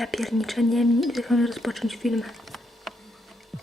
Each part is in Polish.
Ja pierniczę, nie chcę rozpocząć film.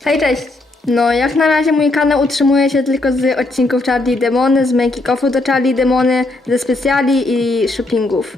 Hej, cześć! No, jak na razie mój kanał utrzymuje się tylko z odcinków Charlie Demony, z making offu do Charlie Demony, ze specjali i shoppingów.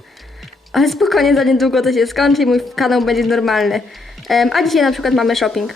Ale spokojnie, za niedługo to się skończy i mój kanał będzie normalny. Em, a dzisiaj na przykład mamy shopping.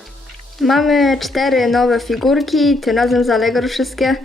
Mamy cztery nowe figurki, tym razem z Allegro wszystkie.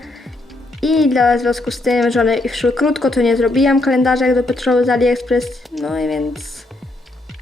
I dla w związku z tym, że one szły krótko, to nie zrobiłam kalendarza do Petroły z AliExpress. No i więc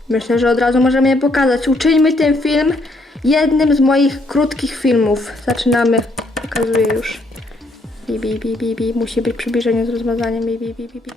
myślę, że od razu możemy je pokazać. Uczyńmy ten film jednym z moich krótkich filmów. Zaczynamy. Pokazuję już. Bip, bip, bip, bip. Musi być przybliżenie z rozmazaniem. Bip, bip. Bip, bip,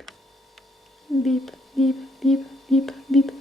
bip, bip, bip, bip, bip,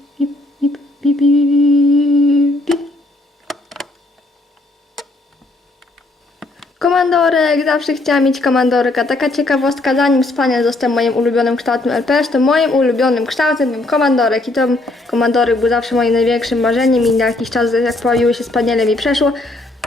Komandorek, zawsze chciałam mieć komandorka. Taka ciekawostka, zanim spaniel został moim ulubionym kształtem LPS, to moim ulubionym kształtem był komandorek i to komandorek był zawsze moim największym marzeniem i na jakiś czas jak pojawiły się spaniele mi przeszło,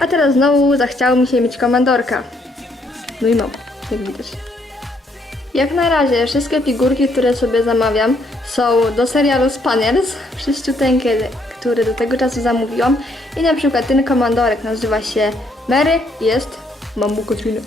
a teraz znowu zachciało mi się mieć komandorka. No i mam, jak widać. Jak na razie wszystkie figurki, które sobie zamawiam są do serialu Spaniels, wszyściuteńkie, które do tego czasu zamówiłam i na przykład ten komandorek nazywa się Mary, jest Mamu Kotwiny.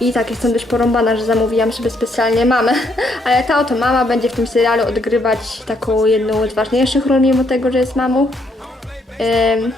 I tak, jestem dość porąbana, że zamówiłam sobie specjalnie mamę, ale ta oto mama będzie w tym serialu odgrywać taką jedną z ważniejszych ról, mimo tego, że jest mamą. Ym,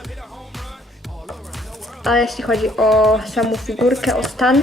ale jeśli chodzi o samą figurkę, o stan,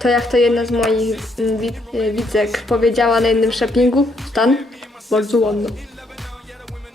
to jak to jedna z moich mm, wi- y, widzek powiedziała na jednym shoppingu, stan bardzo ładny.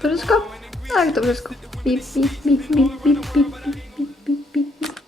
To wszystko? Tak, to wszystko. Bip, bip, bip, bip, bip, bip, bip, bip, bip, bip, bip, bip, bip, bip.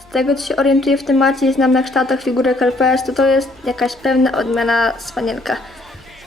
Z tego co się orientuję w temacie i znam na kształtach figurek LPS, to to jest jakaś pewna odmiana spanielka.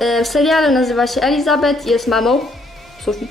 Y, W serialu nazywa się Elizabeth i jest mamą Sofii.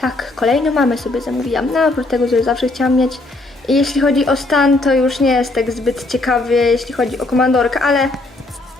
Tak, kolejną mamę sobie zamówiłam. No, oprócz tego, że zawsze chciałam mieć. I jeśli chodzi o stan, to już nie jest tak zbyt ciekawy, jeśli chodzi o komandorkę, ale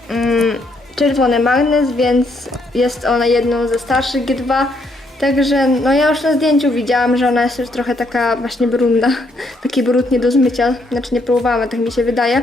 mm, czerwony magnes, więc jest ona jedną ze starszych G2. Także no ja już na zdjęciu widziałam, że ona jest już trochę taka właśnie brudna, taki brud nie do zmycia, znaczy nie próbowałam, tak mi się wydaje.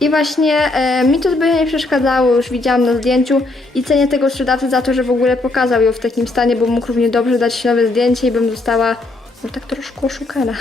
I właśnie e, mi to zbyt nie przeszkadzało, już widziałam na zdjęciu i cenię tego sprzedawcy za to, że w ogóle pokazał ją w takim stanie, bo mógł równie dobrze dać nowe zdjęcie i bym została no tak troszkę oszukana.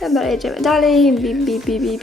Dobra, jedziemy dalej. Bip, bip, bip, bip,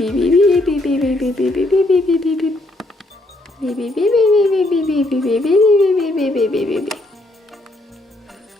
bip.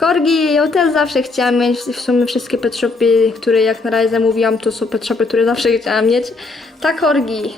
Korgi, ją też zawsze chciałam mieć. W sumie wszystkie pet shopy, które jak na razie zamówiłam, to są pet shopy, które zawsze chciałam mieć. Ta korgi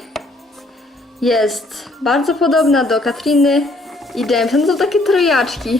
jest bardzo podobna do Katriny i Jameson. To takie trojaczki.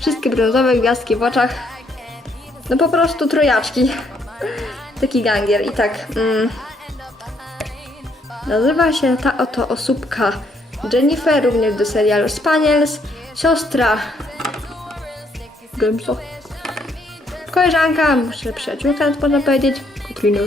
Wszystkie brązowe gwiazdki w oczach. No po prostu trojaczki. Taki gangier. I tak. Mm, nazywa się ta oto osóbka Jennifer, również do serialu Spaniels. Siostra Gamesa. Koleżanka, może przyjaciółka, można powiedzieć. Katrina.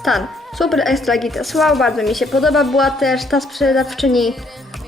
Stan. Super ekstra. Wow, bardzo mi się podoba. Była też ta sprzedawczyni,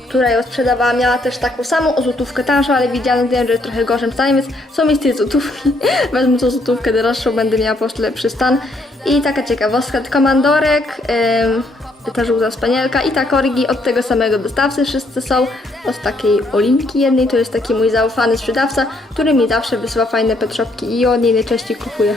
która ją sprzedawała, miała też taką samą o złotówkę tańszą, ale widziałam, że jest trochę gorszym stanie, więc są mi z tej złotówki. Wezmę tą złotówkę droższą, będę miała po prostu lepszy stan. I taka ciekawostka, komandorek, ym, ta żółta spanielka i ta korgi od tego samego dostawcy. Wszyscy są od takiej Olinki jednej, to jest taki mój zaufany sprzedawca, który mi zawsze wysyła fajne petrzopki i od niej najczęściej kupuję.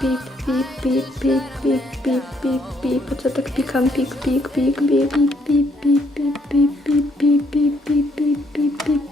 Pip, pip, pip, pip, pip, pip, pip, pip, po co tak pikam, pik, pik, pik, pik, pip, pip, pip, pip, pip, pip, pip, pip, pip, pip, pip, pip.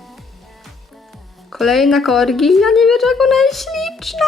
Kolejna korgi, ja nie wiem, jak ona jest śliczna.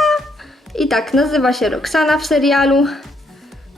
I tak, nazywa się Roxana w serialu.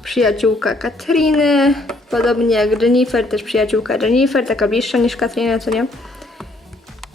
Przyjaciółka Katriny, podobnie jak Jennifer, też przyjaciółka Jennifer, taka bliższa niż Katrina, co nie?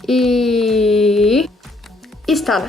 I... I Stan.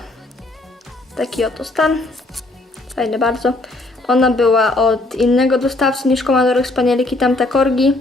Taki oto stan. Fajny bardzo. Ona była od innego dostawcy niż komandorek Spanieliki, tamte korgi.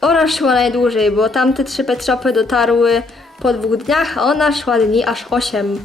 Ona szła najdłużej, bo tamte trzy petrzopy dotarły po dwóch dniach, a ona szła dni aż 8.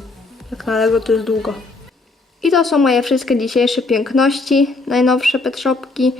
Jak na Allegro to jest długo. I to są moje wszystkie dzisiejsze piękności, najnowsze petshopki.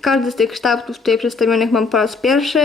Każdy z tych kształtów tutaj przedstawionych mam po raz pierwszy.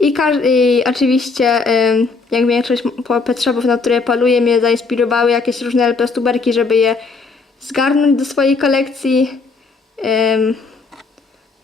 I, każ- i oczywiście, ym, jak większość po- pet shopów, na które paluję, mnie zainspirowały jakieś różne LP tuberki, żeby je zgarnąć do swojej kolekcji.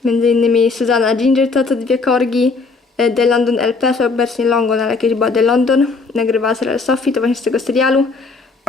Między innymi Susanna Ginger to te dwie korgi. e, The London LPS, obecnie Longon, ale kiedyś była The London. Nagrywała serial Sophie, to właśnie z tego serialu.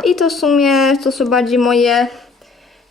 I to w sumie to są bardziej moje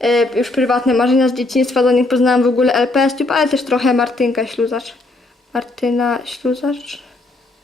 e, już prywatne marzenia z dzieciństwa, zanim poznałam w ogóle LPS Tube, ale też trochę Martynka Śluzacz. Martyna Śluzacz?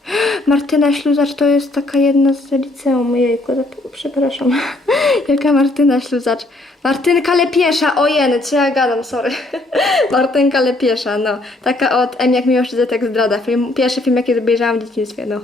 Martyna Śluzacz to jest taka jedna z liceum. Jejku, przepraszam. Jaka Martyna Śluzacz? Martynka Lepiesza, ojeny, co ja gadam, sorry. Martynka Lepiesza, no. Taka od M jak miłość Zetek zdrada. Film, pierwszy film, jaki obejrzałam w dzieciństwie, no.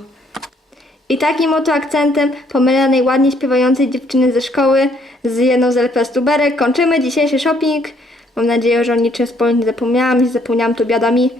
I takim oto akcentem pomylonej, ładnie śpiewającej dziewczyny ze szkoły z jedną z LPS tuberek kończymy dzisiejszy shopping. Mam nadzieję, że o niczym wspólnie nie zapomniałam. Jeśli zapomniałam, to biada mi.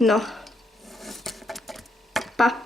No. Pa.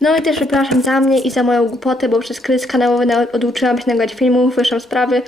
No i też przepraszam za mnie i za moją głupotę, bo przez kryzys kanałowy oduczyłam się nagrywać filmów, wyszłam sprawy.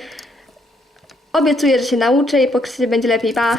Obiecuję, że się nauczę i po będzie lepiej. Pa!